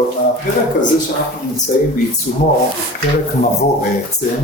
טוב, הפרק הזה שאנחנו נמצאים בעיצומו, הוא פרק מבוא בעצם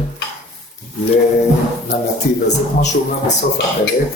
לנתיב הזה, כמו שהוא אומר בסוף הפרק,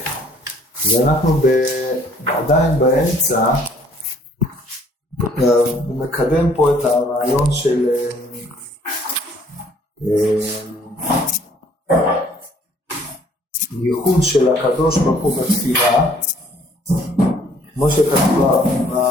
ואנחנו ב... עדיין באמצע, הוא מקדם פה את הרעיון של אה, ייחוד של הקדוש ברוך הוא בתפילה, כמו שכתוב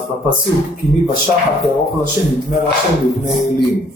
בפסוק, כי מי בשחת יערוך להשם, נדמה להשם בבני אלים.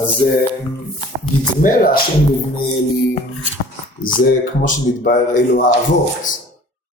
אז אה, נדמה להשם בבני אלים, זה כמו שנתבהר אלו האבות.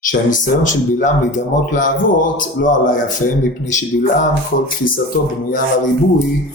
שהניסיון של בלעם להידמות לאבות לא עלה יפה, מפני שבלעם כל תפיסתו בנויה על הריבוי,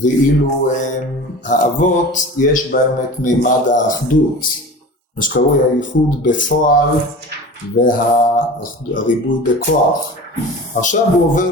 ואילו הם, האבות יש בהם את מימד האחדות, מה שקרוי הייחוד בפועל והריבוי בכוח. עכשיו הוא עובר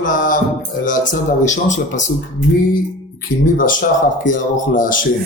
לצד הראשון של הפסוק, מי כי מי ושחר כי יערוך להשם.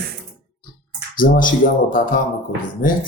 זה מה שהגענו בפעם הקודמת.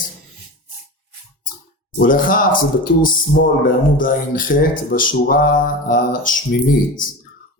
ולכך זה בטור שמאל בעמוד ע"ח בשורה השמינית.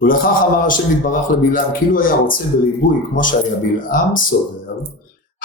ולכך אמר השם יתברך לבלעם, כאילו היה רוצה בריבוי כמו שהיה בלעם סובר,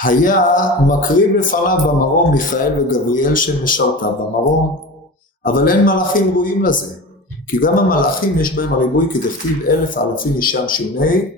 היה מקריב לפניו במרום מיכאל וגבריאל שמשרתה במרום, אבל אין מלאכים ראויים לזה, כי גם המלאכים יש בהם הריבוי כדכתיב אלף אלפים משם שוני,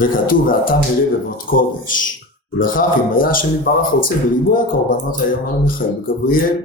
וכתוב ואתה מרי בבות קודש. ולכך אם היה השם יתברך רוצה בריבוי הקורבנות היה מל מיכאל וגבריאל,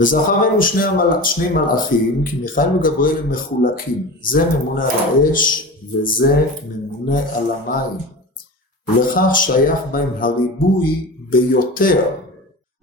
וזכר אלו שני, המל... שני מלאכים, כי מיכאל וגבריאל הם מחולקים. זה ממונה על האש, וזה ממונה על המים. ולכך שייך בהם הריבוי ביותר.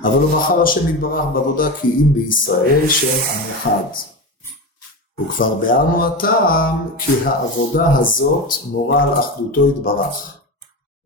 אבל הוא בחר השם יתברך בעבודה כי אם בישראל שם עם אחד. וכבר ביארנו הטעם כי העבודה הזאת מורה על אחדותו יתברך.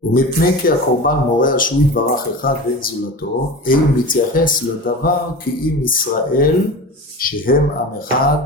ומפני כי הקורבן מורה על שהוא יתברך אחד ואין זולתו, אין מתייחס לדבר כי אם ישראל שהם עם אחד,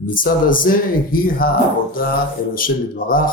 מצד הזה היא העבודה אל השם יתברך,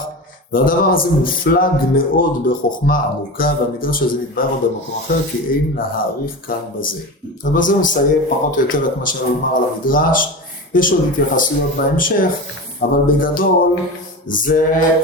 והדבר הזה מופלג מאוד בחוכמה עמוקה, והמדרש הזה מתבהר במקום אחר, כי אין להעריך כאן בזה. אז בזה הוא מסיים פחות או יותר את מה שאני אומר על המדרש, יש עוד התייחסויות בהמשך, אבל בגדול זה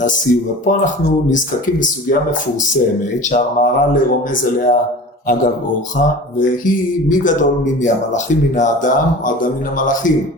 הסיום. ופה אנחנו נזקקים לסוגיה מפורסמת שהמהר"ל רומז אליה אגב אורחה, והיא מי גדול ממי, המלאכים מן האדם או אדם מן המלאכים.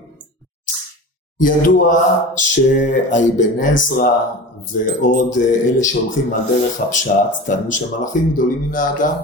ידוע שהאבן עזרא ועוד אלה שהולכים על דרך הפשט טענו שמלאכים גדולים מן האדם.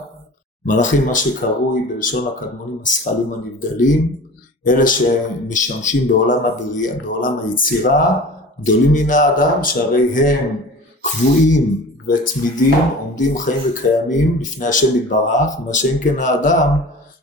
מלאכים מה שקרוי בלשון הקדמונים השכלים הנבדלים, אלה שמשמשים בעולם הבריאה, בעולם היצירה, גדולים מן האדם, שהרי הם קבועים ותמידים, עומדים חיים וקיימים לפני השם יתברך, מה שאין כן האדם,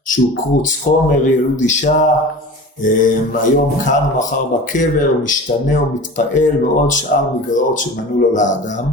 שהוא קרוץ חומר, ילוד אישה, היום כאן ומחר בקבר, משתנה ומתפעל ועוד שאר מגרעות שמנו לו לאדם.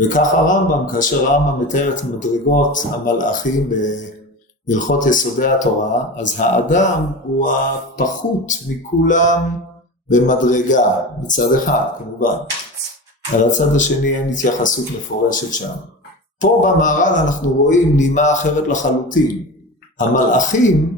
וכך הרמב"ם, כאשר הרמב"ם מתאר את מדרגות המלאכים בהלכות יסודי התורה, אז האדם הוא הפחות מכולם במדרגה, מצד אחד כמובן. על הצד השני אין התייחסות מפורשת שם. פה במערל אנחנו רואים נימה אחרת לחלוטין. המלאכים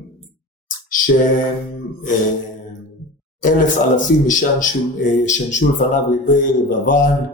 שהם אה, אלף אלפים ישנשו לפניו ריבי רבבן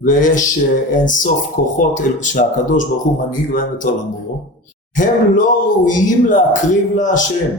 ויש אה, אין סוף כוחות שהקדוש ברוך הוא מנהיג להם את עולמו, הם לא ראויים להקריב להשם.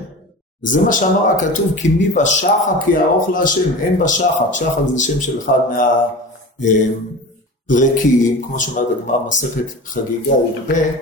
זה מה שאמר הכתוב, כי מי בשחק יערוך להשם, אין בשחק, שחק זה שם של אחד מהרקיעים, כמו שאומרת הגמרא במסכת חגיגה י"ב,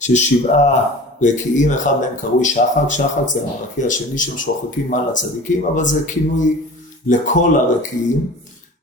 ששבעה רקיעים, אחד מהם קרוי שחק, שחק זה הרקיע השני שהם שוחקים על הצדיקים, אבל זה כינוי לכל הרקיעים,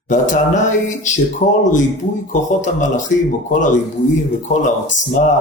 והטענה היא שכל ריבוי כוחות המלאכים, או כל הריבועים וכל העוצמה,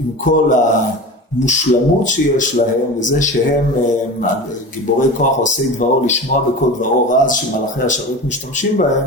עם כל. המושלמות שיש להם, וזה שהם אה, גיבורי כוח עושי דברו לשמוע בכל דברו רז שמלאכי השרת משתמשים בהם,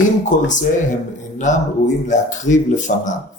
עם כל זה הם אינם ראויים להקריב לפניו.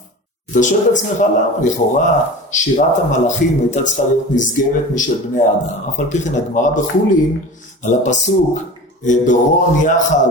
אתה שואל את עצמך למה? לכאורה שירת המלאכים הייתה צריכה להיות נסגרת משל בני האדם, אף על פי כן הגמרא בחולין על הפסוק אה, ברון יחד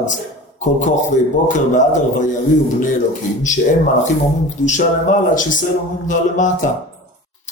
כל כוכבי בוקר ועדר ויריעו בני אלוקים, שאין מלאכים אומרים קדושה למעלה, שישראל אומרים למטה.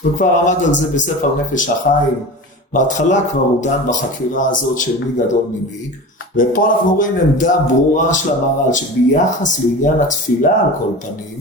הוא כבר עמד על זה בספר נפש החיים. בהתחלה כבר הוא דן בחקירה הזאת של מי גדול ממי, ופה אנחנו רואים עמדה ברורה של המהר"ל, שביחס לעניין התפילה על כל פנים,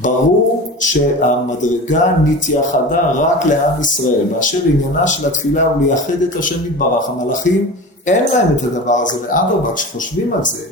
ברור שהמדרגה נתייחדה רק לעם ישראל, באשר עניינה של התפילה הוא לייחד את השם יתברך. המלאכים אין להם את הדבר הזה, ואדרבה, כשחושבים על זה,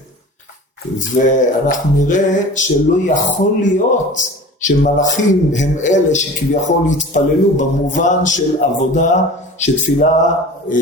ואנחנו נראה שלא יכול להיות שמלאכים הם אלה שכביכול התפללו במובן של עבודה של תפילה,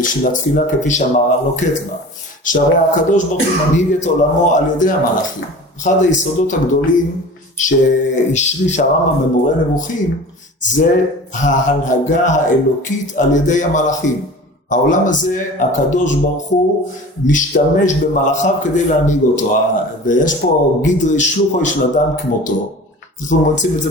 של התפילה כפי שהמהר"ל נוקט בה. שהרי הקדוש ברוך הוא מנהיג את עולמו על ידי המלאכים. אחד היסודות הגדולים שהשריש הרמב"ם במורה נבוכים, זה ההנהגה האלוקית על ידי המלאכים. העולם הזה, הקדוש ברוך הוא משתמש במלאכיו כדי להנהיג אותו, ויש פה גידרי שלוחוי של אדם כמותו. אנחנו מוצאים את זה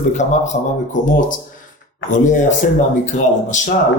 בכמה וכמה מקומות, עולה יפה מהמקרא, למשל,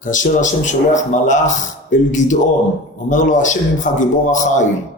כאשר השם שולח מלאך אל גדעון, אומר לו השם ממך גיבור החיל.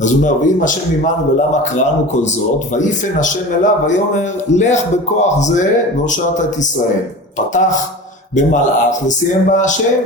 אז הוא אומר, ואם השם עמנו ולמה קראנו כל זאת, ויפן השם אליו ויאמר, לך בכוח זה והושעת את ישראל. פתח במלאך וסיים בהשם.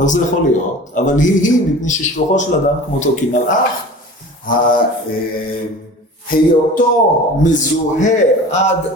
איך זה יכול להיות? אבל היא היא, מפני ששלוחו של אדם כמותו, כי מלאך, אה, היותו מזוהה עד,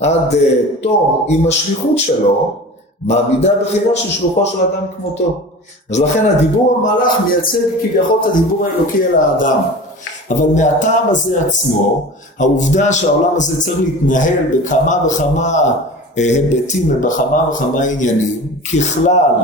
עד אה, תום עם השליחות שלו, מעמידה בחינה של שלוחו של אדם כמותו. אז לכן הדיבור המלאך מייצג כביכול את הדיבור האלוקי אל האדם. אבל מהטעם הזה עצמו, העובדה שהעולם הזה צריך להתנהל בכמה וכמה אה, היבטים ובכמה וכמה עניינים, ככלל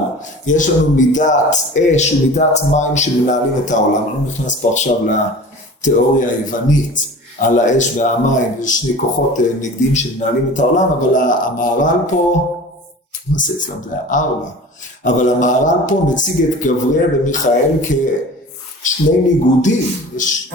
יש לנו מידת אש ומידת מים שמנהלים את העולם. אני לא נכנס פה עכשיו לתיאוריה היוונית על האש והמים, יש שני כוחות אה, נגדיים שמנהלים את העולם, אבל המהר"ל פה, נעשה אצלם זה היה ארבע. אבל המהר"ל פה מציג את גבריאל ומיכאל כשני ניגודים, יש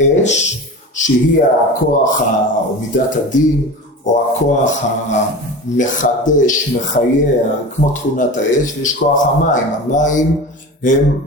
אש שהיא הכוח או מידת הדין או הכוח המחדש, מחייר, כמו תכונת האש, ויש כוח המים, המים הם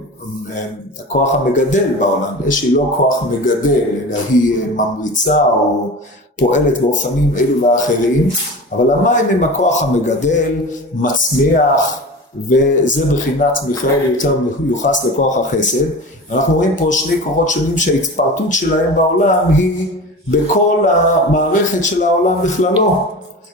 הכוח המגדל בעולם, אש היא לא כוח מגדל, אלא היא ממריצה או פועלת באופנים אלו ואחרים, אבל המים הם הכוח המגדל, מצמיח, וזה בחינת מיכאל יותר מיוחס לכוח החסד. אנחנו רואים פה שני כוחות שונים שההתפרטות שלהם בעולם היא בכל המערכת של העולם בכללו.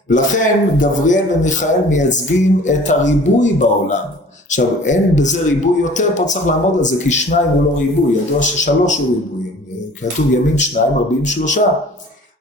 ולכן גבריאל ומיכאל מייצגים את הריבוי בעולם. עכשיו, אין בזה ריבוי יותר, פה צריך לעמוד על זה, כי שניים הוא לא ריבוי, ידוע ששלוש הוא ריבוי, כתוב ימים שניים, רבים שלושה.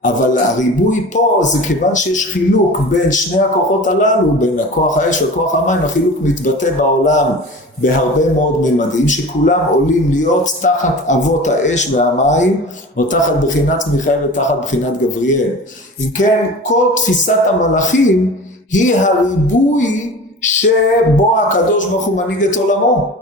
אבל הריבוי פה זה כיוון שיש חילוק בין שני הכוחות הללו, בין הכוח האש וכוח המים, החילוק מתבטא בעולם בהרבה מאוד ממדים, שכולם עולים להיות תחת אבות האש והמים, או תחת בחינת מיכאל ותחת בחינת גבריאל. אם כן, כל תפיסת המלאכים היא הריבוי שבו הקדוש ברוך הוא מנהיג את עולמו.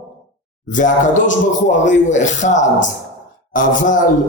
והקדוש ברוך הוא הרי הוא אחד. אבל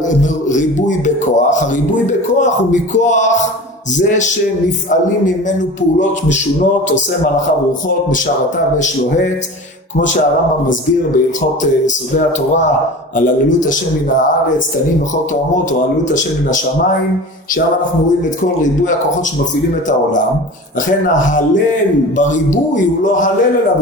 ריבוי בכוח, הריבוי בכוח הוא מכוח זה שנפעלים ממנו פעולות משונות, עושה מלאכה ורוחות, בשערתה ויש לו הט, כמו שהרמב"ם מסביר בהלכות אה, יסודי התורה על עללו את השם מן הארץ, תנים וכל תאומות, או עללו את השם מן השמיים, שם אנחנו רואים את כל ריבוי הכוחות שמפעילים את העולם, לכן ההלל בריבוי הוא לא הלל אליו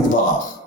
יתברך.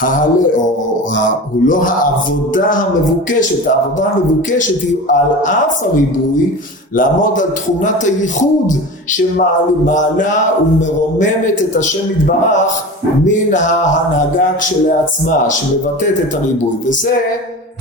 ההלל, או, הוא לא העבודה המבוקשת, העבודה המבוקשת היא על אף הריבוי לעמוד על תכונת הייחוד שמעלה ומרוממת את השם יתברך מן ההנהגה כשלעצמה, שמבטאת את הריבוי, וזה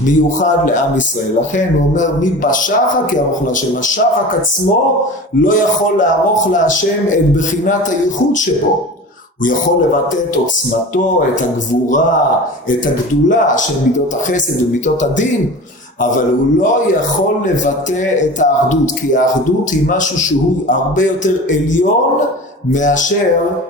מיוחד לעם ישראל. לכן הוא אומר מי בשחק יערוך להשם, השחק עצמו לא יכול לערוך להשם את בחינת הייחוד שבו. הוא יכול לבטא את עוצמתו, את הגבורה, את הגדולה של מידות החסד ומידות הדין, אבל הוא לא יכול לבטא את האחדות, כי האחדות היא משהו שהוא הרבה יותר עליון מאשר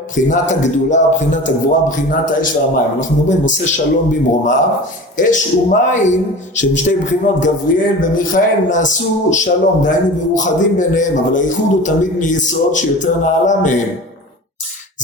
בחינת הגדולה, בחינת הגבורה, בחינת האש והמים. אנחנו אומרים עושה שלום במרומיו, אש ומים, שהם שתי בחינות גבריאל ומיכאל, נעשו שלום, דהיינו מאוחדים ביניהם, אבל האיחוד הוא תמיד מיסוד שיותר נעלה מהם.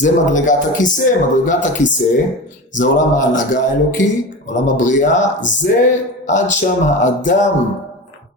זה מדרגת הכיסא, מדרגת הכיסא זה עולם ההנהגה האלוקי, עולם הבריאה, זה עד שם האדם,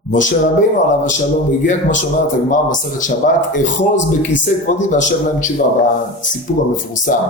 משה רבינו עליו השלום, הגיע כמו שאומרת הגמרא במסכת שבת, אחוז בכיסא כבודי ואשר להם תשובה, בסיפור המפורסם.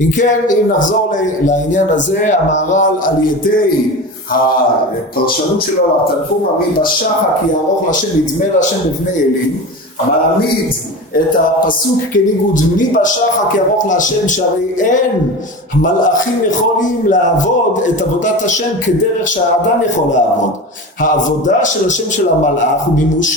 אם כן, אם נחזור לעניין הזה, המהר"ל על ידי הפרשנות שלו לתנחום עמי בשחק יערוך לשם נדמה לשם בבני אלים מעמיד את הפסוק כניגוד מי בשחק ירוך להשם שהרי אין מלאכים יכולים לעבוד את עבודת השם כדרך שהאדם יכול לעבוד. העבודה של השם של המלאך הוא מימוש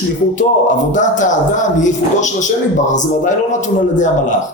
שליחותו. עבודת האדם היא ייחודו של השם יתברך זה ודאי לא נתון על ידי המלאך.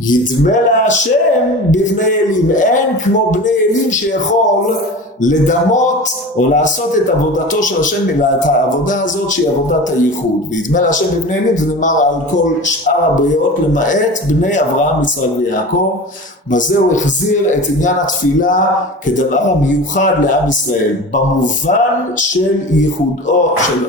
ידמה להשם בבני אלים. אין כמו בני אלים שיכול לדמות או לעשות את עבודתו של השם, את העבודה הזאת שהיא עבודת הייחוד. וידמה להשם בבני אלים זה נאמר על כל שאר הבריות למעט בני אברהם, יצחק ויעקב. בזה הוא החזיר את עניין התפילה כדבר המיוחד לעם ישראל, במובן של ייחודו של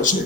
השם.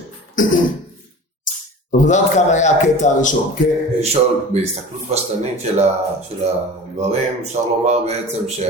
אתה יודעת כמה היה הקטע הראשון, כן? לשאול, בהסתכלות פשטנית של הדברים, אפשר לומר בעצם ש...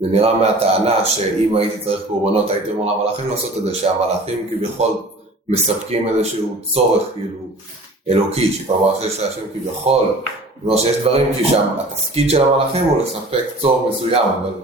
זה נראה מהטענה שאם הייתי צריך קורבנות הייתי אומר למלאכים לעשות את זה, שהמלאכים כביכול מספקים איזשהו צורך כאילו אלוקי, שכלומר שיש להשם כביכול, כלומר שיש דברים, כי שם התפקיד של המלאכים הוא לספק צורך מסוים, אבל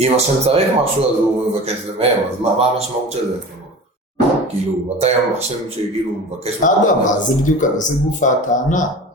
אם השם צריך משהו אז הוא מבקש את זה מהם, אז מה, מה המשמעות של זה? כאילו, מתי השם שכאילו מבקש... אגב, זה בדיוק, זה גוף הטענה.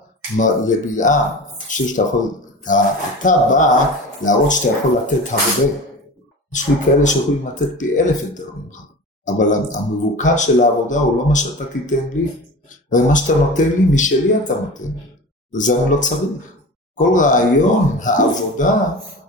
לבלעם, אני חושב שאתה יכול, אתה בא להראות שאתה יכול לתת הרבה. יש לי כאלה שיכולים לתת פי אלף יותר ממך, אבל המבוקש של העבודה הוא לא מה שאתה תיתן לי, ומה שאתה נותן לי, משלי אתה נותן, וזה אני לא צריך. כל רעיון העבודה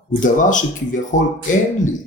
הוא דבר שכביכול אין לי,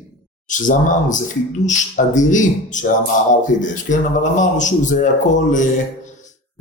שזה אמרנו, זה חידוש אדירים שהמערב חידש, כן? אבל אמרנו שוב, זה הכל אה,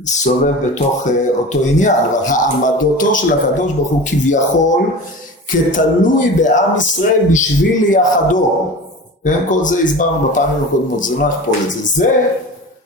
סובב בתוך אה, אותו עניין, אבל העמדותו של הקדוש ברוך הוא כביכול כתלוי בעם ישראל בשביל יחדו. כן, כל זה הסברנו בפעמים הקודמות, זה לא יכפול את זה. זה,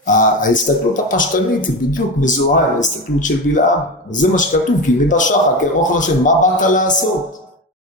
ההסתכלות הפשטנית היא בדיוק מזוהה עם ההסתכלות של בלעם. זה מה שכתוב, כי מי בשחר, כארוך לשם, מה באת לעשות?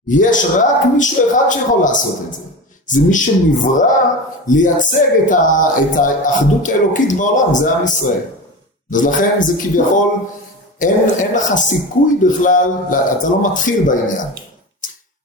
יש רק מישהו אחד שיכול לעשות את זה. זה מי שנברא לייצג את, ה, את האחדות האלוקית בעולם, זה עם ישראל. אז לכן זה כביכול, אין, אין לך סיכוי בכלל, אתה לא מתחיל בעניין.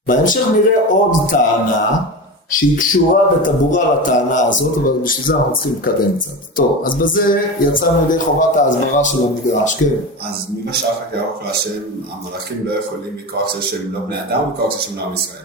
בהמשך נראה עוד טענה שהיא קשורה בטבורה לטענה הזאת, אבל בשביל זה אנחנו צריכים לקדם קצת. טוב, אז בזה יצאנו ידי חובת ההסברה של המדרש, כן. אז מי בשחק ירוק להשם, המלאכים לא יכולים מכוח זה שהם לא בני אדם, או מכוח זה שהם לא עם ישראל?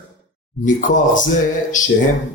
מכוח זה שהם,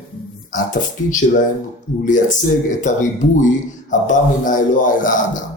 התפקיד שלהם הוא לייצג את הריבוי הבא מן האלוה אל האדם.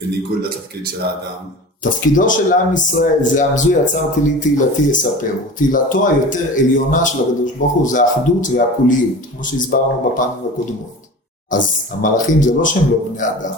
בניגוד לתפקיד של האדם. תפקידו של עם ישראל זה עם זו יצרתי לי תהילתי יספרו. תהילתו היותר עליונה של הקדוש ברוך הוא זה האחדות והקוליות, כמו שהסברנו בפעמים הקודמות. אז המלאכים זה לא שהם לא בני אדם,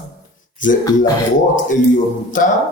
זה למרות עליונותם,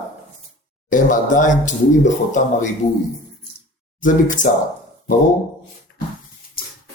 הם עדיין טבועים בחותם הריבוי. זה בקצרה, ברור?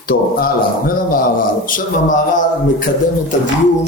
טוב, הלאה, אומר המהר"ל, עכשיו המהר"ל מקדם את הדיון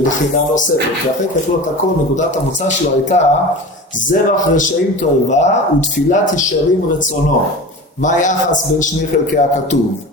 לבחינה נוספת, ואחרי כתלות הכל נקודת המוצא שלו הייתה זרח רשעים תועבה ותפילת ישרים רצונו. מה היחס בין שני חלקי הכתוב?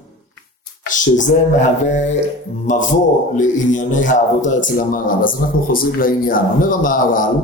שזה מהווה מבוא לענייני העבודה אצל המהר"ל. אז אנחנו חוזרים לעניין. אומר המהר"ל,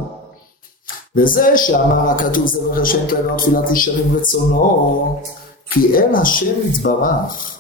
וזה שאמר הכתוב זרח רשעים תועבה ותפילת ישרים רצונו, כי אל השם יתברך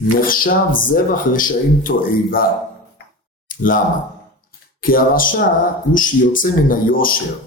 נחשב זבח רשעים תועבה. למה? כי הרשע הוא שיוצא מן היושר.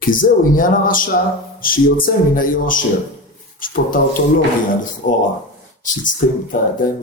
כי זהו עניין הרשע, שיוצא מן היושר. יש פה טאוטולוגיה לכאורה, שצריכים,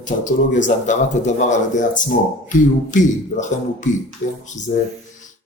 טאוטולוגיה זה הגדרת הדבר על ידי עצמו, פי הוא פי, ולכן הוא פי, כן? שזה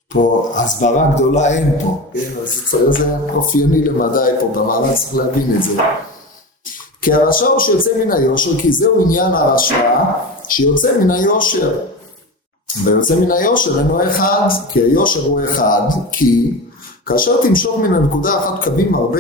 פה הסברה גדולה אין פה, כן? אז זה אופייני למדי פה, במעלה צריך להבין את זה. כי הרשע הוא שיוצא מן היושר, כי זהו עניין הרשע שיוצא מן היושר. ויוצא מן היושר אינו אחד, כי היושר הוא אחד, כי כאשר תמשוך מן הנקודה אחת קווים הרבה,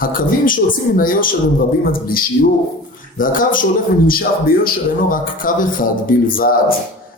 הקווים שיוצאים מן היושר הם רבים עד בלי שיעור, והקו שהולך ונמשך ביושר אינו רק קו אחד בלבד.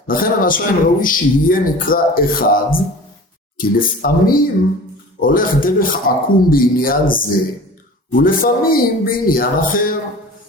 לכן הרשע ראוי שיהיה נקרא אחד, כי לפעמים הולך דרך עקום בעניין זה, ולפעמים בעניין אחר.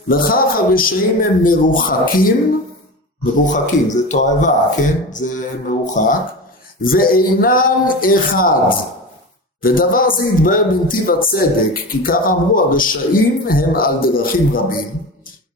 לכך הרשעים הם מרוחקים, מרוחקים, זה תועבה, כן? זה מרוחק, ואינם אחד. ודבר זה יתבהר בנתיב הצדק, כי כך אמרו הרשעים הם על דרכים רבים,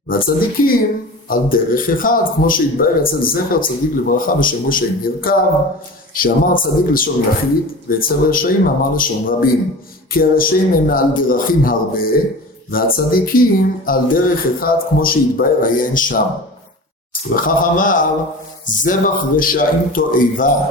והצדיקים על דרך אחד, כמו שהתבהר אצל זכר צדיק לברכה בשם משה נרכב, שאמר צדיק לשון יחיד, ואצל רשעים אמר לשון רבים. כי הרשעים הם על דרכים הרבה, והצדיקים על דרך אחד כמו שהתבהר עיין שם. וכך אמר, זבח רשעים תועבה,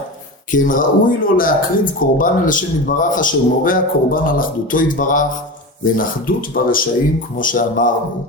כן ראוי לו להקריב קורבן אל השם יתברך, אשר מורה הקורבן על אחדותו יתברך, ואין אחדות ברשעים כמו שאמרנו.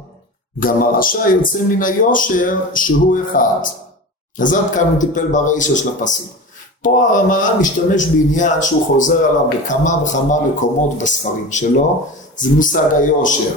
גם הרשע יוצא מן היושר שהוא אחד. אז עד כאן הוא טיפל ברישה של הפסוק. פה הרמר"ן משתמש בעניין שהוא חוזר עליו בכמה וכמה מקומות בספרים שלו, זה מושג היושר.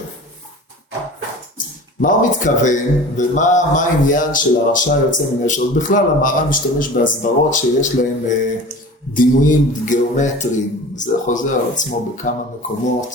מה הוא מתכוון ומה העניין של הרשע יוצא מן היושר? בכלל המהר"ן משתמש בהסברות שיש להם אה, דימויים גיאומטריים, זה חוזר על עצמו בכמה מקומות,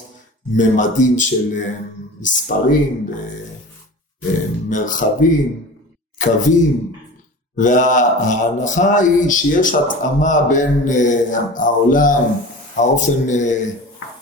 ממדים של אה, מספרים, אה, מרחבים, קווים, וההנחה היא שיש התאמה בין העולם, האופן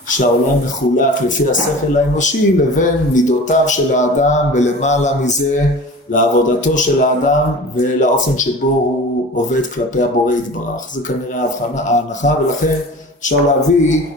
שהעולם מחולק לפי השכל האנושי לבין מידותיו של האדם ולמעלה מזה לעבודתו של האדם ולאופן שבו הוא עובד כלפי הבורא יתברך. זה כנראה ההנחה ולכן אפשר להביא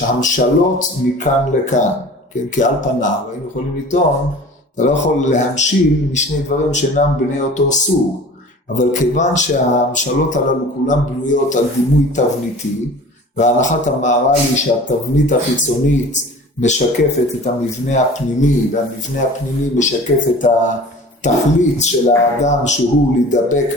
המשלות מכאן לכאן, כן? כי על פניו היינו יכולים לטעון, אתה לא יכול להמשיל משני דברים שאינם בני אותו סוג, אבל כיוון שהמשלות הללו כולן בנויות על דימוי תבניתי, והנחת המהר"ל היא שהתבנית החיצונית משקפת את המבנה הפנימי, והמבנה הפנימי משקף את התכלית של האדם שהוא להידבק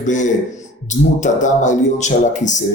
בדמות אדם העליון שעל הכיסא,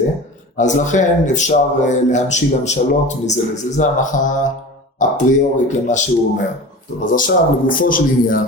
אז לכן אפשר אה, להמשיל המשלות מזה לזה, זה הנחה אפריורית למה שהוא אומר. טוב, אז עכשיו לגופו של עניין,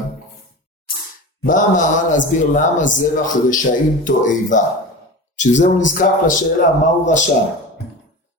בא המהר"ל להסביר למה זרח רשעים תועבה. בשביל זה הוא נזקק לשאלה מהו רשע.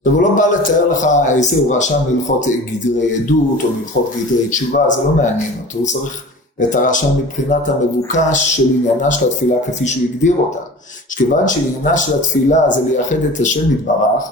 עכשיו הוא לא בא לתאר לך איזה הוא רשם בהלכות גדרי עדות או בהלכות גדרי תשובה, זה לא מעניין אותו, הוא צריך את הרשם מבחינת המבוקש של עניינה של התפילה כפי שהוא הגדיר אותה. שכיוון שעניינה של התפילה זה לייחד את השם יתברך,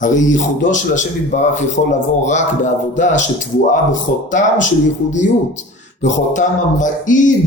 הרי ייחודו של השם יתברך יכול לבוא רק בעבודה שטבועה בחותם של ייחודיות, בחותם המעיד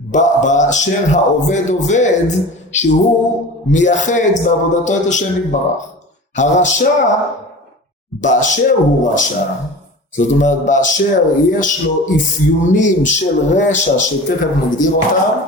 באשר העובד עובד, שהוא מייחד בעבודתו את השם יתברך. הרשע, באשר הוא רשע, זאת אומרת באשר יש לו אפיונים של רשע שתכף נגדיר אותם,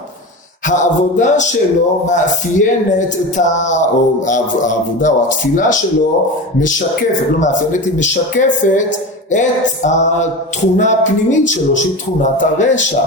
העבודה שלו מאפיינת את ה... או העבודה או התפילה שלו משקפת, לא מאפיינת, היא משקפת את התכונה הפנימית שלו שהיא תכונת הרשע.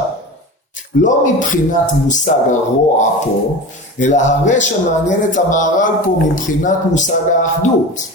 לא מבחינת מושג הרוע פה, אלא הרשע מעניין את המהר"ל פה מבחינת מושג האחדות.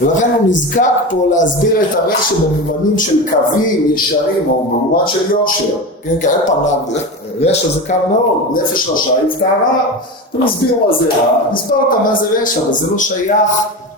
ולכן הוא נזקק פה להסביר את הרשע במובנים של קווים ישרים או במובן של יושר. כן, כי על פניו, רשע זה קל מאוד, נפש רשע יפתרה. אתה מסביר מה זה רע, אותה מה זה רשע, אבל זה לא שייך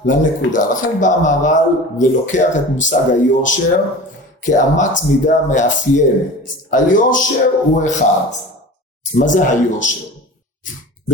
לנקודה. לכן בא המהר"ל ולוקח את מושג היושר כאמת מידה מאפיינת. היושר הוא אחד. מה זה היושר?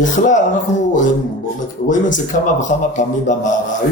בכלל, אנחנו רואים את זה כמה וכמה פעמים במערב,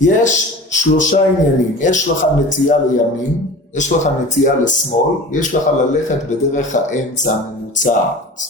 יש שלושה עניינים, יש לך נטייה לימין, יש לך נטייה לשמאל, יש לך ללכת בדרך האמצע הממוצעת.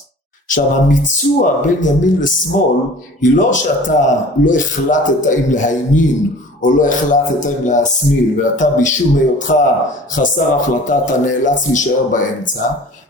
עכשיו המיצוע בין ימין לשמאל היא לא שאתה לא החלטת אם להימין או לא החלטת אם להשמיל ואתה בשום היותך חסר החלטה אתה נאלץ להישאר באמצע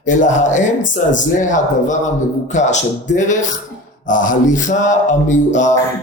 אלא האמצע זה הדבר המבוקש, הדרך ההליכה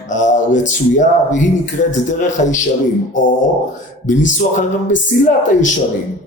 הרצויה והיא נקראת דרך הישרים או בניסוח אחר מסילת הישרים.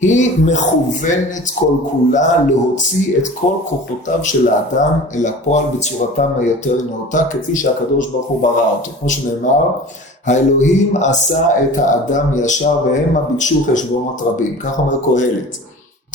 היא מכוונת כל כולה להוציא את כל כוחותיו של האדם אל הפועל בצורתם היותר נאותה כפי שהקדוש ברוך הוא ברא אותו. כמו שנאמר האלוהים עשה את האדם ישר והמה ביקשו חשבונות רבים. כך אומר קהלת.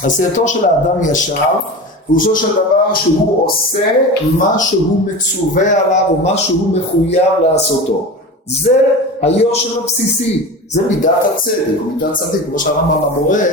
עשייתו של האדם ישר פירושו של דבר שהוא עושה מה שהוא מצווה עליו או מה שהוא מחויב לעשותו. זה היושר הבסיסי, זה מידת הצדק או מידת צדיק, כמו שהרמב"ם המורה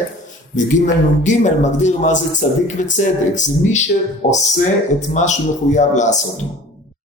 בג' נ"ג מגדיר מה זה צדיק וצדק, זה מי שעושה את מה שהוא מחויב לעשותו,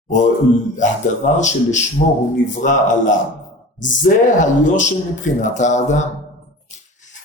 או הדבר שלשמו הוא נברא עליו, זה היושר מבחינת האדם.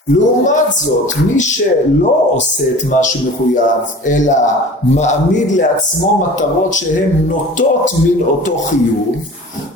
לעומת זאת, מי שלא עושה את מה שמחויב, אלא מעמיד לעצמו מטרות שהן נוטות מן אותו חיוב,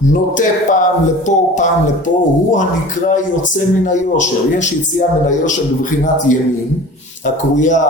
נוטה פעם לפה, פעם לפה, הוא הנקרא יוצא מן היושר. יש יציאה מן היושר בבחינת ימין, הקרויה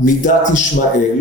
מידת ישמעאל,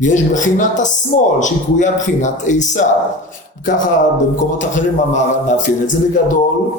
ויש בחינת השמאל, שהיא קרויה בחינת עשיו. ככה במקומות אחרים המערב מאפיין את זה בגדול.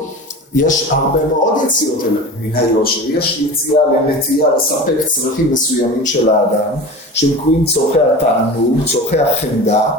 יש הרבה מאוד יציאות מן היושר, יש יציאה לנטייה לספק צרכים מסוימים של האדם, שהם קרויים צורכי התענוג, צורכי החמדה,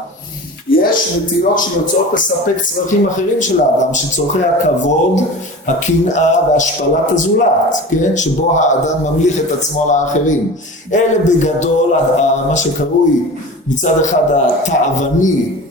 יש נטיות שיוצאות לספק צרכים אחרים של האדם, שצורכי הכבוד, הקנאה והשפלת הזולת, כן? שבו האדם ממליך את עצמו לאחרים. אלה בגדול מה שקרוי מצד אחד התאווני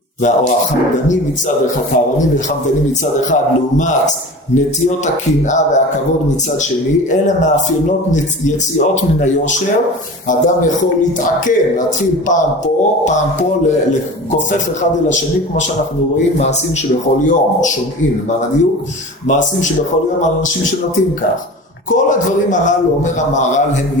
או החמדני מצד אחד, התאווני וחמדני מצד אחד, לעומת נטיות הקנאה והכבוד מצד שני, אלה מאפיינות יציאות מן היושר, האדם יכול להתעכב, להתחיל פעם פה, פעם פה, לכופף אחד אל השני, כמו שאנחנו רואים מעשים שבכל יום, או שומעים למען הדיוק, מעשים שבכל יום על אנשים שנוטים כך. כל הדברים הללו, אומר המהר"ל, הם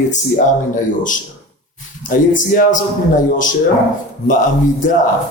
יציאה מן היושר. היציאה הזאת מן היושר מעמידה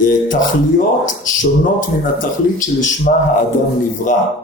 אה, תכליות שונות מן התכלית שלשמה האדם נברא.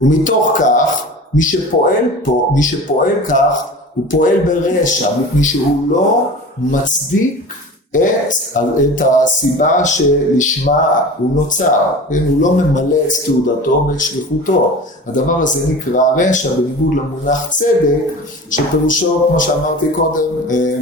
ומתוך כך, מי שפועל פה, מי שפועל כך, הוא פועל ברשע, מפני שהוא לא מצדיק את, את הסיבה שלשמה הוא נוצר, כן? הוא לא ממלא את תעודתו ואת שליחותו. הדבר הזה נקרא רשע, בניגוד למונח צדק, שפירושו, כמו שאמרתי קודם, אה,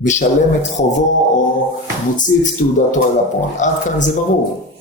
משלם את חובו או מוציא את תעודתו אל הפועל. עד כאן זה ברור.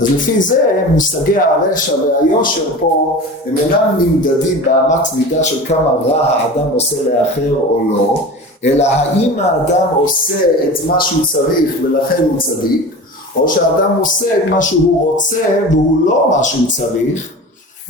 אז לפי זה מושגי הרשע והיושר פה הם אינם נמדדים באמת מידה של כמה רע האדם עושה לאחר או לא, אלא האם האדם עושה את מה שהוא צריך ולכן הוא צדיק, או שהאדם עושה את מה שהוא רוצה והוא לא מה שהוא צריך,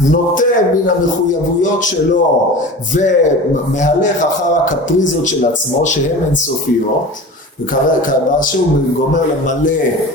נוטה מן המחויבויות שלו ומהלך אחר הקפריזות של עצמו שהן אינסופיות וכאשר שהוא גומר למלא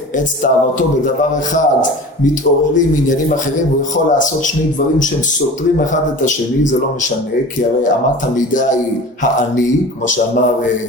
את תאוותו בדבר אחד, מתעוררים עניינים אחרים, הוא יכול לעשות שני דברים שהם סותרים אחד את השני, זה לא משנה, כי הרי אמת המידה היא האני, כמו שאמר אה,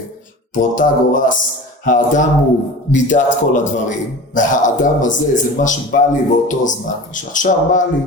פרוטגורס, האדם הוא מידת כל הדברים, והאדם הזה זה מה שבא לי באותו זמן, שעכשיו בא לי,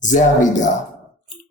זה המידה.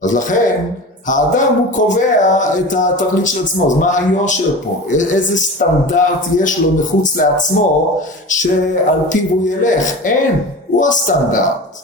אז לכן, האדם הוא קובע את התכלית של עצמו, אז מה היושר פה? איזה סטנדרט יש לו מחוץ לעצמו שעל פיו הוא ילך? אין, הוא הסטנדרט.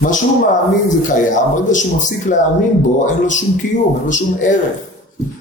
מה שהוא מאמין זה קיים, ברגע שהוא מפסיק להאמין בו, אין לו שום קיום, אין לו שום ערך.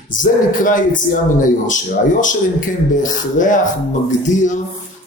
זה נקרא יציאה מן היושר. היושר אם כן בהכרח מגדיר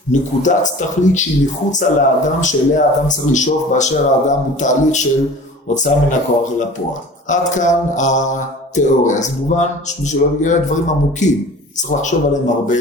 נקודת תכלית שהיא מחוצה לאדם שאליה האדם צריך לשאוף באשר האדם הוא תהליך של הוצאה מן הכוח אל הפועל. עד כאן התיאוריה. זה מובן שמי שלא מגיע לדברים עמוקים, צריך לחשוב עליהם הרבה.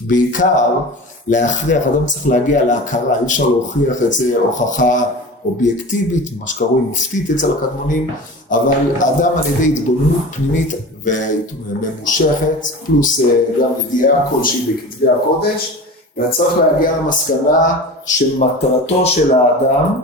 בעיקר להכריח, אדם צריך להגיע להכרה, אי אפשר להוכיח את זה הוכחה אובייקטיבית, מה שקרוי מופתית אצל הקדמונים, אבל אדם על ידי התבוננות פנימית וממושכת, פלוס אה, גם ידיעה כלשהי בכתבי הקודש, צריך להגיע למסקנה שמטרתו של האדם,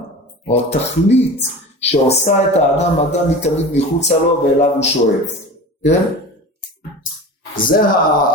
או התכלית שעושה את האדם אדם מתמיד מחוצה לו ואליו הוא שואף, כן? זה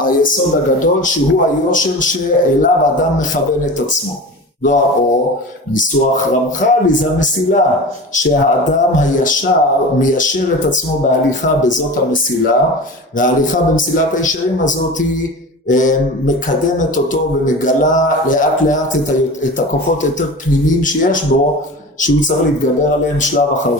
היסוד הגדול שהוא היושר שאליו אדם מכוון את עצמו. לא, או ניסוח רמח"לי זה המסילה, שהאדם הישר מיישר את עצמו בהליכה בזאת המסילה, וההליכה במסילת הישרים הזאת היא אה, מקדמת אותו ומגלה לאט לאט את, ה, את הכוחות היותר פנימיים שיש בו, שהוא צריך להתגבר עליהם שלב אחר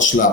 שלב.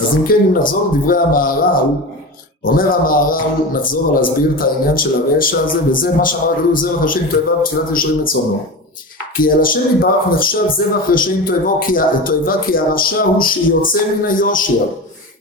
אז אם כן, אם נחזור לדברי המהר"ל, אומר המהר"ל, נחזור להסביר את העניין של הרשע הזה, וזה מה שאמר הגדול זרח השם תועבה בתפילת ישרים רצונו. כי אל השם יתברך נחשב זבח רשעים תועבה כי הרשע הוא שיוצא מן היושר.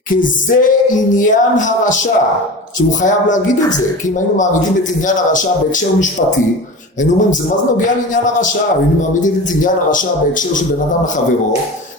כי זה עניין הרשע. שהוא חייב להגיד את זה, כי אם היינו מעמידים את עניין הרשע בהקשר משפטי, היינו אומרים, זה מה זה נוגע לעניין הרשע? היינו מעמידים את עניין הרשע בהקשר של בן אדם לחברו,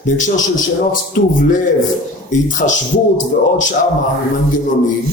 בהקשר של שאלות טוב לב, התחשבות ועוד שאר מנגנונים,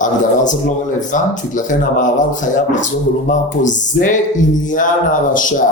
ההגדרה הזאת לא רלוונטית, לכן המהר"ל חייב לחזור ולומר פה, זה עניין הרשע,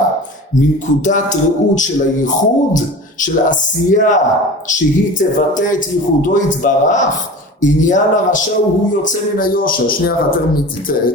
מנקודת ראות של הייחוד של עשייה שהיא תבטא את ייחודו יתברך, עניין הרשע הוא יוצא מן היושר. שנייה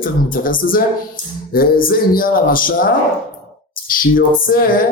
תכף נתייחס לזה. אה, זה עניין הרשע שיוצא,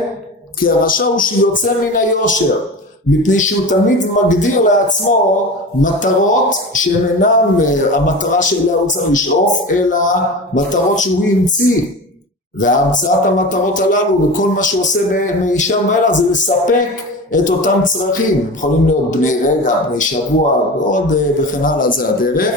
כי הרשע הוא שיוצא מן היושר. מפני שהוא תמיד מגדיר לעצמו מטרות שהן אינן אה, המטרה שאליה הוא צריך לשאוף, אלא מטרות שהוא המציא. והמצאת המטרות הללו וכל מה שהוא עושה משם ואילך זה לספק את אותם צרכים. יכולים להיות בני רגע, בני שבוע ועוד אה, וכן הלאה, זה הדרך.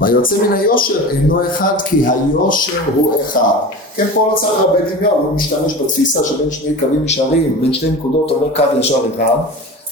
והיוצא מן היושר אינו אחד כי היושר הוא אחד. כן, פה לא צריך הרבה דמיון, הוא משתמש בתפיסה שבין שני קווים ישרים, בין שני נקודות עובר קו ישר אחד,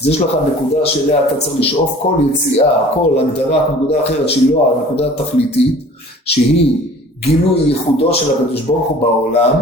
אז יש לך נקודה שאליה אתה צריך לשאוף כל יציאה, כל הגדרת נקודה אחרת שהיא לא הנקודה התכליתית, שהיא גילוי ייחודו של הקדוש ברוך הוא בעולם,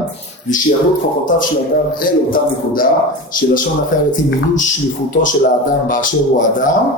ושיעבוד כוחותיו של האדם אל אותה נקודה, שלשון אחרת היא מילוש שליחותו של האדם באשר הוא האדם,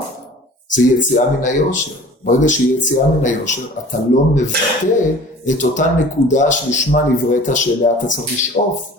זה יציאה מן היושר. ברגע שהיא יציאה מן היושר, אתה לא מבטא את אותה נקודה שלשמה נבראת שאליה אתה צריך לשאוף.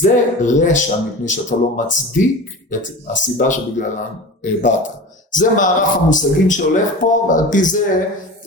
זה רשע מפני שאתה לא מצדיק את הסיבה שבגללה אה, באת. זה מערך המושגים שהולך פה, ועל פי זה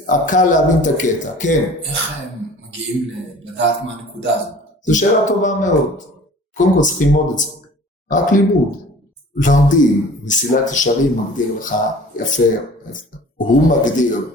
הקל להבין את הקטע, כן. איך הם מגיעים לדעת מה הנקודה הזאת? זו שאלה טובה מאוד. קודם כל צריך ללמוד את זה. רק לימוד. לומדים, מסילת ישרים מגדיר לך יפה, הוא מגדיר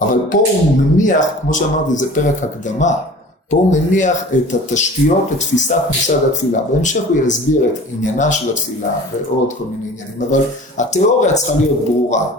אבל פה הוא מניח, כמו שאמרתי, זה פרק הקדמה, פה הוא מניח את התשתיות לתפיסת מושג התפילה. בהמשך הוא יסביר את עניינה של התפילה ועוד כל מיני עניינים, אבל התיאוריה צריכה להיות ברורה.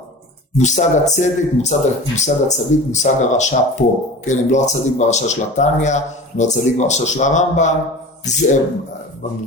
מושג הצדק, מושג, מושג הצדיק, מושג הרשע פה. כן, הם לא הצדיק והרשע של התניא, לא הצדיק והרשע של הרמב"ם, זה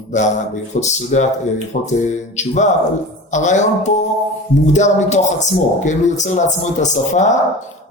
בהלכות אה, תשובה, אבל הרעיון פה מוגדר מתוך עצמו, כן, הוא יוצר לעצמו את השפה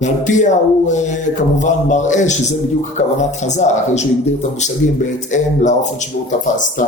ועל פיה הוא אה, כמובן מראה שזה בדיוק כוונת חז"ל, אחרי שהוא הגדיר את המושגים בהתאם לאופן שבו הוא תפס את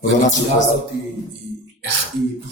הכוונה של חז"ל.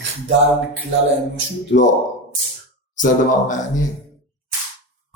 יחידה לכלל האנושות? לא, זה הדבר המעניין.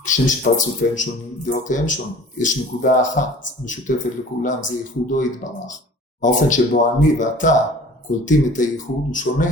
כשם שפרצופיהם שונים, דעותיהם שונות. יש נקודה אחת משותפת לכולם, זה ייחודו יתברך. האופן שבו אני ואתה קולטים את הייחוד הוא שונה.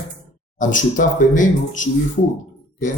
המשותף בינינו שהוא ייחוד, כן?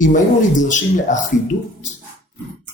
אם היינו נדרשים לאחידות,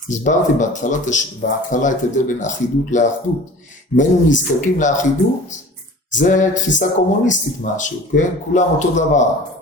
הסברתי בהתחלה, בהתחלה את ההבדל בין אחידות לאחדות, אם היינו נזקקים לאחידות, זה תפיסה קומוניסטית משהו, כן? כולם אותו דבר.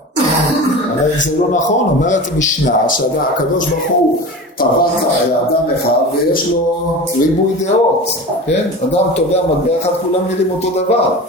אבל זה לא נכון, אומרת המשנה שהקדוש ברוך הוא טבע לאדם אחד ויש לו ריבוי דעות, כן? אדם טובע מטבע אחד, כולם נראים אותו דבר.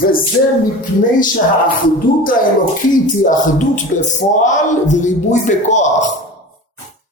וזה מפני שהאחדות האלוקית היא אחדות בפועל וריבוי בכוח.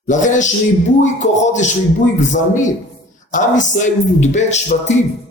לכן יש ריבוי כוחות, יש ריבוי גוונים. עם ישראל הוא י"ב שבטים.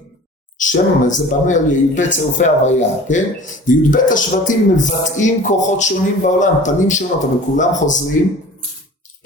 שם זה בנוי על י"ב צירופי הוויה, כן? וי"ב השבטים מבטאים כוחות שונים בעולם, פנים שונות, אבל כולם חוזרים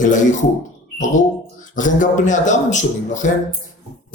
אל הייחוד. ברור? לכן גם בני אדם הם שונים, לכן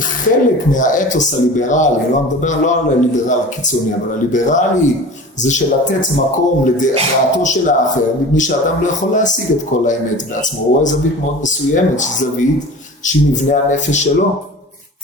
חלק מהאתוס הליברלי, לא מדבר לא על הליברל הקיצוני, אבל הליברלי זה של לתת מקום לדעתו של האחר, מפני שאדם לא יכול להשיג את כל האמת בעצמו, הוא רואה זווית מאוד מסוימת, זווית שהיא מבנה הנפש שלו.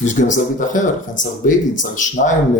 יש גם זווית אחרת, לכן צריך בית דין, צריך שניים,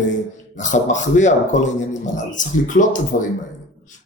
אחד מכריע וכל העניינים הללו, צריך לקלוט את הדברים האלה.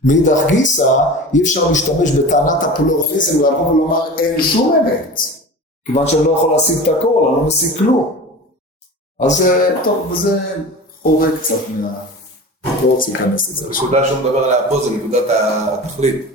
מאידך גיסא, אי אפשר להשתמש בטענת הפלורליזם ולבוא ולומר אין שום אמת. כיוון שאני לא יכול להשיג את הכל, אני לא משיג כלום. אז אה, טוב, וזה חורג קצת מה... לא רוצה להיכנס לזה. הנקודה שהוא מדבר עליה פה זה נקודת התכלית,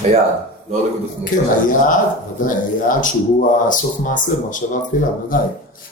היעד, לא נקודת המוצא. כן, היעד, ודאי, היעד שהוא הסוף מעשה, מחשבה תחילה, ודאי.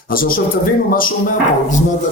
אז עכשיו תבינו מה שהוא אומר פה, זאת אומרת,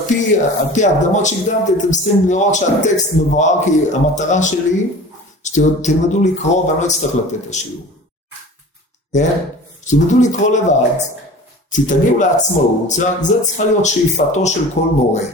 על פי ההקדמות שהקדמתי, אתם צריכים לראות שהטקסט מבואר, כי המטרה שלי, שתלמדו לקרוא ואני לא אצטרך לתת את השיעור. כן? תלמדו לקרוא לבד, תתגיעו לעצמאות, זה צריכה להיות שאיפתו של כל מורה.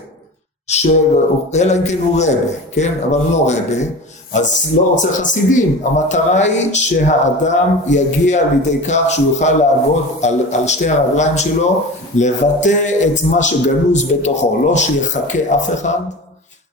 אלא אם כן הוא רבה, כן? אבל לא רבה, אז לא רוצה חסידים. המטרה היא שהאדם יגיע לידי כך שהוא יוכל לעבוד על, על שתי הרגליים שלו, לבטא את מה שגנוז בתוכו, לא שיחכה אף אחד,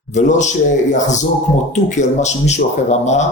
ולא שיחזור כמו תוכי על מה שמישהו אחר אמר,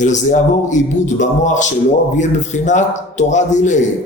אלא זה יעבור עיבוד במוח שלו ויהיה בבחינת תורה דילי.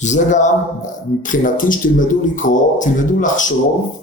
זה גם מבחינתי שתלמדו לקרוא, תלמדו לחשוב,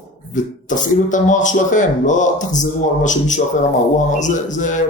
ותפעילו את המוח שלכם, לא תחזרו על מה שמישהו אחר אמר, הוא אמר, זה, זה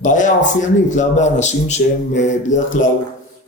בעיה אופיינית להרבה אנשים שהם אה, בדרך כלל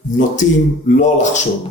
נוטים לא לחשוב.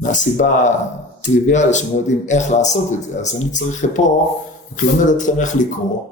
מהסיבה הטריוויאלית שהם לא יודעים איך לעשות את זה, אז אני צריך פה ללמד אתכם איך לקרוא.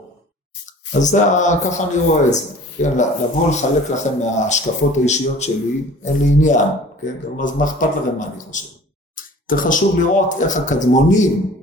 אז זה, ככה אני רואה את זה. כן, לבוא לחלק לכם מההשקפות האישיות שלי, אין לי עניין, כן, אז מה אכפת לכם מה אני חושב? יותר חשוב לראות איך הקדמונים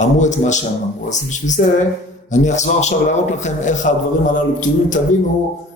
אמרו את מה שהם אמרו, אז בשביל זה אני אחזור עכשיו להראות לכם איך הדברים הללו כתובים, תבינו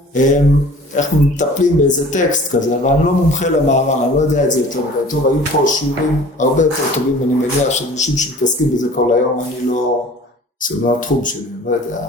איך מטפלים באיזה טקסט כזה, אבל אני לא מומחה למערב, אני לא יודע את זה יותר מדי טוב, היו פה שיעורים הרבה יותר טובים, ואני מניח שאנשים שמתעסקים בזה כל היום, אני לא, זה לא התחום שלי, אני לא יודע.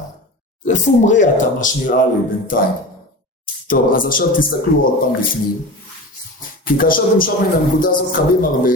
לפומרי אתה, מה שנראה לי בינתיים. טוב, אז עכשיו תסתכלו עוד פעם בפנים. כי כאשר אתם שומעים מהנקודה הזאת קווים הרבה,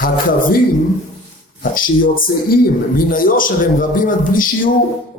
הקווים שיוצאים מן היושר הם רבים עד בלי שיעור.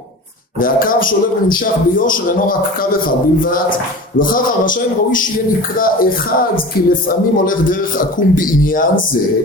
והקו שעולה ונמשך ביושר אינו רק קו אחד בלבד, וכך הרשעים ראוי שיהיה נקרא אחד, כי לפעמים הולך דרך עקום בעניין זה,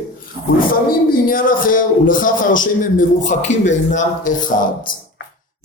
ולפעמים בעניין אחר, ולכך הרשעים הם מרוחקים ואינם אחד.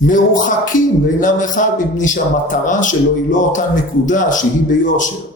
מרוחקים ואינם אחד מפני שהמטרה שלו היא לא אותה נקודה שהיא ביושר.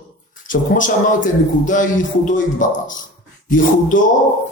עכשיו כמו שאמרתי הנקודה היא ייחודו יתברך. ייחודו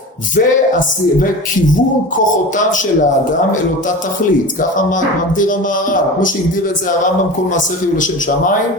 וכיוון כוחותיו של האדם אל אותה תכלית, ככה מגדיר המערב, כמו שהגדיר את זה הרמב"ם כל מעשיך יהיו לשם שמיים,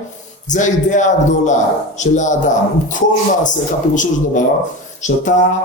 זה האידאה הגדולה של האדם, כל מעשיך, פירושו של דבר, שאתה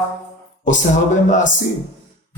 עושה הרבה מעשים,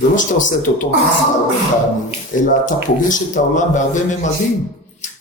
ולא שאתה עושה את אותו מעשה הרבה פעמים, אלא אתה פוגש את העולם בהרבה ממדים.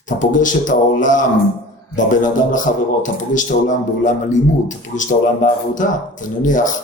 אתה פוגש את העולם בבן אדם לחברו, אתה פוגש את העולם בעולם הלימוד, אתה פוגש את העולם בעבודה, אתה נניח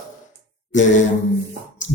אמ,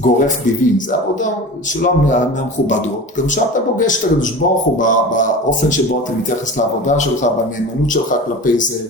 גורף ביבים, זה עבודה שלא מהמכובדות, גם שם אתה פוגש את הקדוש ברוך הוא באופן שבו אתה מתייחס לעבודה שלך, בנאמנות שלך כלפי זה,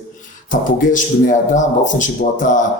אתה פוגש בני אדם באופן שבו אתה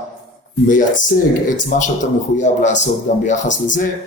מייצג את מה שאתה מחויב לעשות גם ביחס לזה,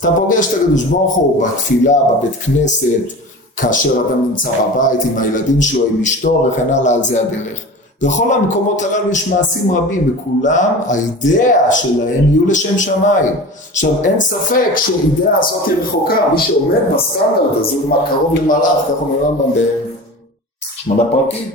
אתה פוגש את הקדוש ברוך הוא בתפילה, בבית כנסת, כאשר אדם נמצא בבית עם הילדים שלו, עם אשתו וכן הלאה, על זה הדרך. בכל המקומות הללו יש מעשים רבים, וכולם, האידאה שלהם יהיו לשם שמיים. עכשיו, אין ספק שהאידאה הזאת היא רחוקה, מי שעומד בסטנדרט הזה, מה קרוב למלאך, כך אומר רמב"ם בשמונה פרקים.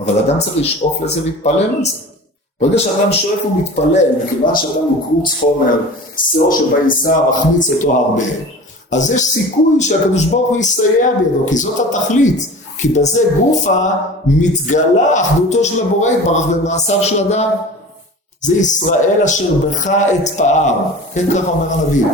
אבל אדם צריך לשאוף לזה ולהתפלל על זה. ברגע שאדם שואף ומתפלל, מכיוון שאדם הוא קרוץ חומר, שאור שבעיסה מחמיץ אותו הרבה, אז יש סיכוי שהקדוש ברוך הוא יסייע בידו, כי זאת התכלית. כי בזה גופה מתגלה אחדותו של הבורא יתברך במעשיו של אדם. זה ישראל אשר בך אתפאר, כן ככה אומר הנביא.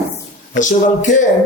אשר על כן,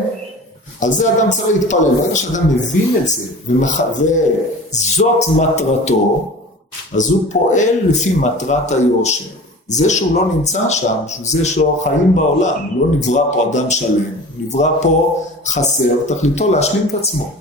על זה אדם צריך להתפלל. ברגע שאדם מבין את זה, ומח... וזאת מטרתו, אז הוא פועל לפי מטרת היושר. זה שהוא לא נמצא שם, זה שהוא חיים בעולם, לא נברא פה אדם שלם, נברא פה חסר, תכליתו להשלים את עצמו.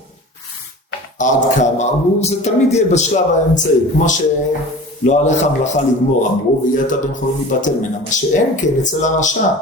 עד כמה, אמרו, זה תמיד יהיה בשלב האמצעי, כמו שלא עליך מלאכה לגמור, אמרו, ויהיה אתה בן חולים להיבטל ממנה, מה שאין כן אצל הרשע.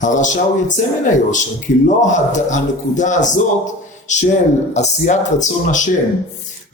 הרשע הוא יוצא מן היושר, כי לא הד... הנקודה הזאת של עשיית רצון השם,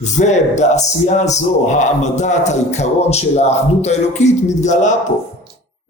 ובעשייה הזו העמדת העיקרון של האחדות האלוקית מתגלה פה,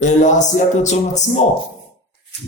אלא עשיית רצון עצמו.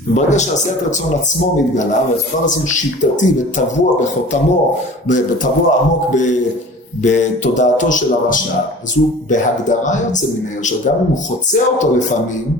ברגע שעשיית רצון עצמו מתגלה, הזה הוא שיטתי וטבוע בחותמו, וטבוע עמוק בתודעתו של הרשע, אז הוא בהגדרה יוצא מן היושר, גם אם הוא חוצה אותו לפעמים,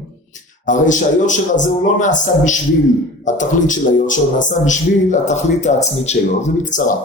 הרי שהיושר הזה הוא לא נעשה בשביל התכלית של היושר, הוא נעשה בשביל התכלית העצמית שלו, זה בקצרה.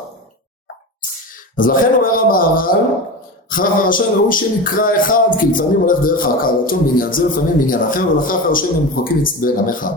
אז לכן אומר המהר"ל, אחר הרשע ראוי שנקרא אחד, כי לפעמים הולך דרך הקהלתו מעניין זה, לפעמים מעניין אחר, ולכך הרשעים הם מחוקים בין אחד.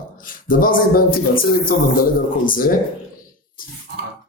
דבר זה התבנתי ועצר איתו ומדלג על כל זה.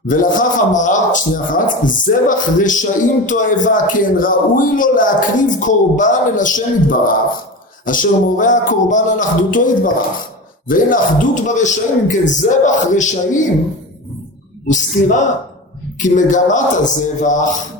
ולכך אמר, שנייה אחת, זבח רשעים תועבה, כן ראוי לו להקריב קורבן אל השם יתברך, אשר מורה הקורבן על אחדותו יתברך. ואין אחדות ברשעים, אם כן זבח רשעים הוא סתירה, כי מגמת הזבח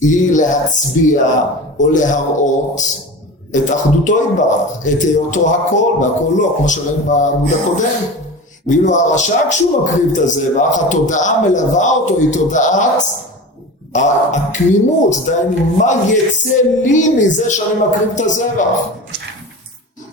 היא להצביע או להראות את אחדותו יתברך, את היותו הכל והכל לא, כמו שראינו בעמוד הקודם. ואילו הרשע כשהוא מקריב את הזבח, התודעה מלווה אותו היא תודעת התמימות, דהיינו מה יצא לי מזה שאני מקריב את הזבח.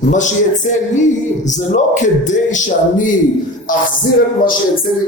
מה שיצא לי זה לא כדי שאני אחזיר את מה שיצא לי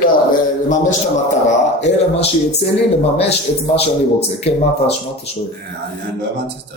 לממש את המטרה, אלא מה שיצא לי לממש את מה שאני רוצה. כן, מה אתה, שואל? אה, אני לא הבנתי את.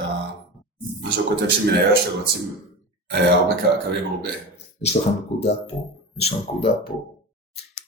מה שהוא כותב שמן היושר רוצים אה, הרבה קווים הרבה. יש לך נקודה פה, יש לך נקודה פה.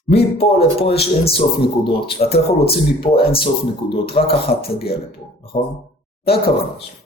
מפה לפה יש אין סוף נקודות. אתה יכול להוציא מפה אין סוף נקודות, רק אחת תגיע לפה, נכון? זה הכוונה שלו.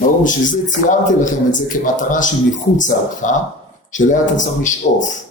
ברור, בשביל זה ציינתי לכם את זה כמטרה שהיא מחוצה לך, שאליה אתה צריך לשאוף,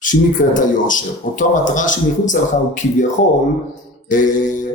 שהיא נקראת היושר. אותו מטרה מחוצה לך הוא כביכול אה,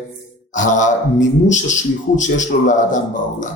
המימוש השליחות שיש לו לאדם בעולם.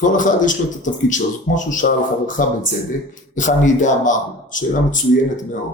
כל אחד יש לו את התפקיד שלו, זה כמו שהוא שאל חברך בצדק, איך אני אדע מה הוא? שאלה מצוינת מאוד.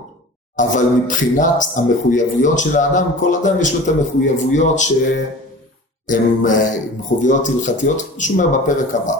אבל מבחינת המחויבויות של האדם, כל אדם יש לו את המחויבויות שהן אה, מחויבויות הלכתיות, כמו שהוא אומר בפרק הבא,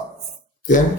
כן?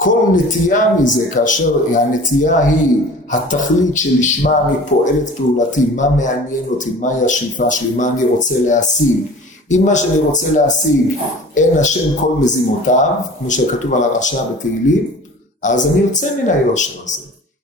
כל נטייה מזה, כאשר הנטייה היא התכלית שלשמה אני פועל את פעולתי, מה מעניין אותי, מהי השאיפה שלי, מה אני רוצה להשיג. אם מה שאני רוצה להשיג אין השם כל מזימותיו, כמו שכתוב על הרשע בתהילים, אז אני יוצא מן היושר הזה.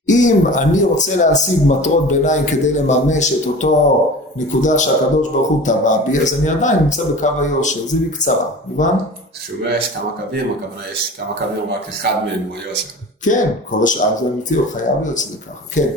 אם אני רוצה להשיג מטרות ביניים כדי לממש את אותו נקודה שהקדוש ברוך הוא טבע בי, אז אני עדיין נמצא בקו היושר, זה בקצרה, מובן? כשהוא אומר יש כמה קווים, הכוונה יש כמה קווים, רק אחד מהם הוא היושר. כן, כל השאר זה אמיתי, הוא חייב להיות שזה ככה, כן.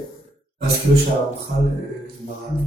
אז כאילו שהרמח"ל מרן,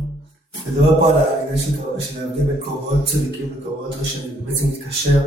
מדבר פה על העניין של ההבדל בין קורבנות צדיקים לקורבנות רשעים, זה בעצם מתקשר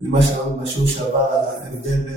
למה שאמרנו בשיעור שעבר על ההבדל בין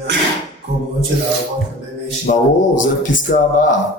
הקורבנות של האבות לבין. ברור, זה פסקה הבאה,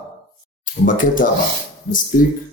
בקטע הבא, מספיק?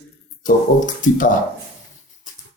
טוב, עוד טיפה.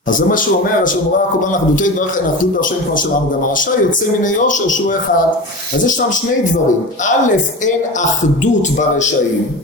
אז זה מה שהוא אומר, אשר מורה הקורבן לאחדותו יתברך אין אחדות בהשם כמו שאמרנו גם הרשע יוצא מן היושר שהוא אחד. אז יש שם שני דברים, א', אין אחדות ברשעים,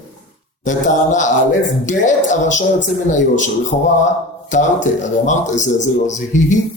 בטענה א', ב', הרשע יוצא מן היושר, לכאורה תרתי, הרי אמרת, זה, זה לא, זה היא-היא,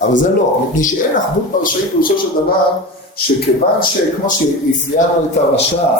אבל זה לא, מפני שאין אחדות ברשעים פירושו של דבר, שכיוון שכמו שאפיינו את הרשע,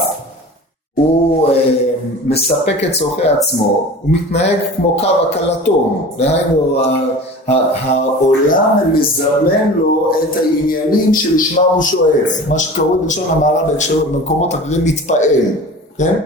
הוא אה, מספק את צורכי עצמו, הוא מתנהג כמו קו הקלטון, דהיינו העולם מזמן לו את העניינים שלשמם הוא שואף, מה שקרוי בלשון המערב בהקשר במקומות אחרים מתפעל, כן?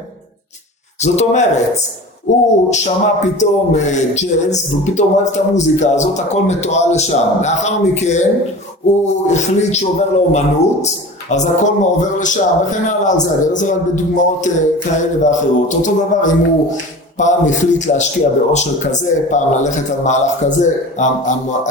זאת אומרת, הוא שמע פתאום אה, ג'אז, והוא פתאום אוהב את המוזיקה הזאת, הכל מתועל לשם. לאחר מכן, הוא החליט שהוא עובר לאומנות, אז הכל עובר לשם, וכן הלאה על זה, זה רק בדוגמאות אה, כאלה ואחרות. אותו דבר אם הוא פעם החליט להשקיע באושר כזה, פעם ללכת על מהלך כזה,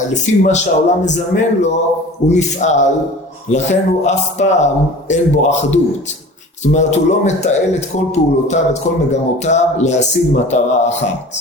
לפי מה שהעולם מזמן לו, הוא נפעל, לכן הוא אף פעם אין בו אחדות. זאת אומרת, הוא לא מתעל את כל פעולותיו, את כל מגמותיו, להשיג מטרה אחת.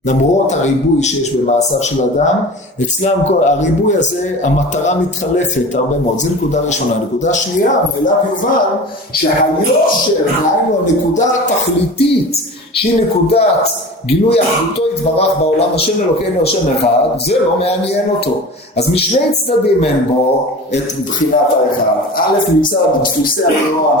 למרות הריבוי שיש במעשיו של אדם, אצלם כל, הריבוי הזה, המטרה מתחלפת הרבה מאוד. זו נקודה ראשונה. נקודה שנייה, ואליו יובן, שהיושר, דהיינו הנקודה התכליתית, שהיא נקודת גילוי אחדותו יתברך בעולם השם אלוקינו השם אחד, זה לא מעניין אותו. אז משני צדדים אין בו את בחינת האחד. א', מצד דפוסי הנוער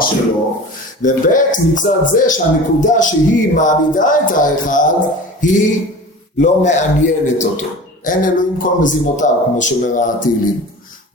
שלו, וב', מצד זה שהנקודה שהיא מעמידה את האחד, היא לא מעניינת אותו. אין אלוהים כל מזימותיו, כמו שאומר התהילים.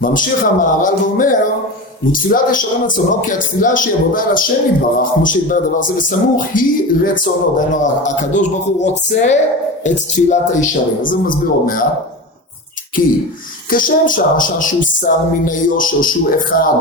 ממשיך המהר"ל ואומר, ותפילת ישרים רצונו, כי התפילה שהיא עבודה אל השם יתברך, כמו שהתברר הדבר הזה בסמוך, היא רצונו. דהיינו, הקדוש ברוך הוא רוצה את תפילת הישרים. אז הוא מסביר עוד מעט. כי כשם שהרשע שהוא שר מן היושר, שהוא אחד,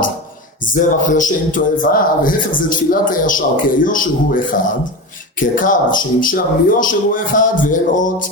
זרח רשעים תועבה, והפך זה תפילת הישר, כי היושר הוא אחד, כקו שנמשך מיושר הוא אחד ואין עוד,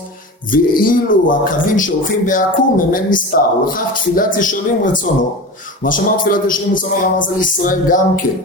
ואילו הקווים שהולכים בעקום הם אין מספר, ולכך תפילת ישרים רצונו. מה שאמר תפילת ישרים רצונו רמז על ישראל גם כן.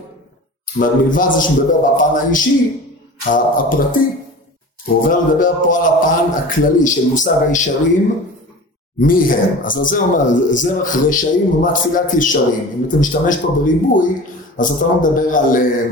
מלבד זה שהוא מדבר בפן האישי, הפרטי, הוא עובר לדבר פה על הפן הכללי של מושג הישרים, מי הם? אז על זה אומר, זרח רשעים לעומת תפילת ישרים. אם אתה משתמש פה בריבוי, אז אתה לא מדבר על אה,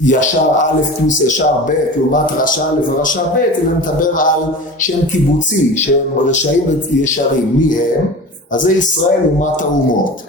ישר א' פלוס ישר ב' לעומת רשע א' ורשע ב', אלא מדבר על שם קיבוצי, שהם רשעים וישרים. מי הם? אז זה ישראל לעומת האומות.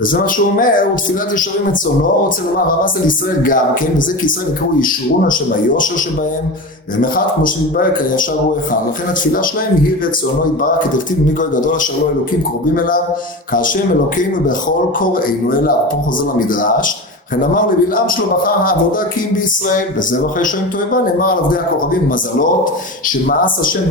וזה מה שהוא אומר, הוא תפילת ישרים את צונו, רוצה לומר רמז על ישראל גם כן, וזה כי ישראל יקראו ישרון השם היושר שבהם, והם אחד כמו שנתברר כי הישר הוא אחד. לכן התפילה שלהם היא רצונו יתברך כדכתיב מי גוי גדול אשר לא אלוקים קרובים אליו, כאשם אלוקינו בכל קוראינו אליו. פה חוזר למדרש, לכן אמר לבלעם אחר העבודה כי אם בישראל, ואחרי שהם תועבה, נאמר על עבדי הכוכבים מזלות, שמאס השם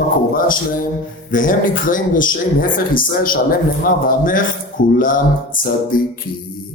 בקורבן שלהם, והם נקראים רשעים, להפך ישראל שעליהם נאמר בעמך, כולם צדיקים.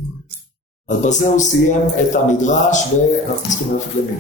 אז בזה הוא סיים את המדרש, ואנחנו צריכים ללכת למי.